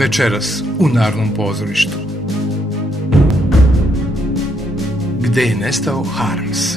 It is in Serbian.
večeras u Narodnom pozorištu. Gde je nestao Harms?